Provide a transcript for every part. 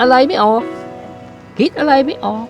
อะไรไม่ออก คิดอะไรไม่ออก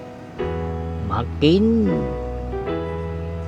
มากิน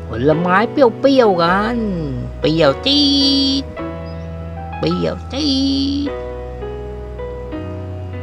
ผลไม้เปรี้ยวๆกัน เปรี้ยวจี๊ดเปรี้ยวจี๊ด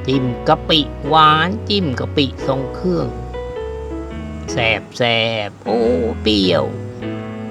จิ้มกะปิหวานจิ้มกะปิทรงเครื่อง แสบแสบโอ้เปรี้ยว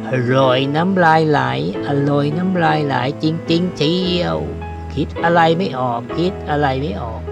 อร่อยน้ำลายไหลอร่อยน้ำลายไหลจริงๆเชียว คิดอะไรไม่ออก คิดอะไรไม่ออก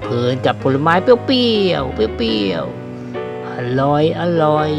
เพลินกับผลไม้เปรี้ยวๆ เปรี้ยวๆ อร่อย อร่อย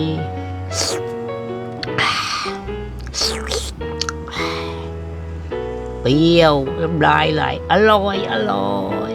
เปรี้ยวน้ำลายไหลอร่อย อร่อย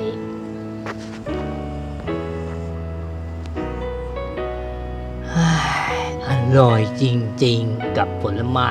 อร่อยจริงๆ กับผลไม้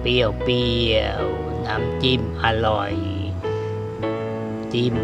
เปรี้ยวเปรี้ยวๆน้ำจิ้มอร่อย จิ้ม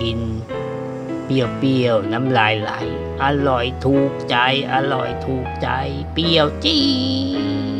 กิน เปรี้ยวๆ น้ำลายไหล อร่อยถูกใจ อร่อยถูกใจ เปรี้ยวจี๊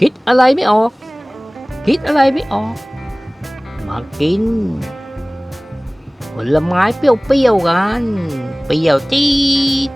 คิดอะไรไม่ออก คิดอะไรไม่ออก มากิน ผลไม้เปรี้ยวๆกัน เปรี้ยวจี๊ด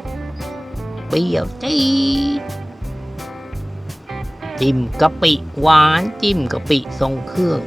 เปรี้ยวจี๊ด จิ้มกะปิหวานจิ้มกะปิทรงเครื่อง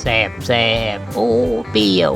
แสบแสบโอ้เปรี้ยว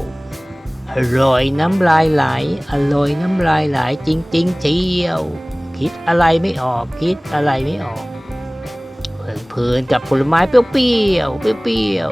อร่อยน้ำลายไหล อร่อยน้ำลายไหลจริงๆเชียว คิดอะไรไม่ออกคิดอะไรไม่ออกเพลินกับผลไม้เปรี้ยวๆเปรี้ยว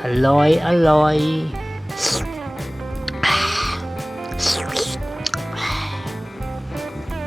อร่อยอร่อย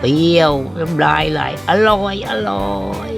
เปรี้ยวน้ำลายไหลอร่อย อร่อย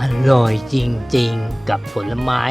อร่อยจริงๆ กับผลไม้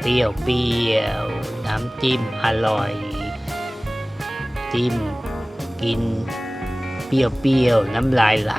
เปรี้ยวเปรี้ยวๆน้ำจิ้มอร่อย จิ้มกิน เปรี้ยวๆน้ำลายไหล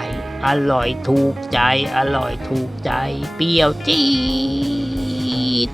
อร่อยถูกใจ อร่อยถูกใจ เปรี้ยวจี๊ด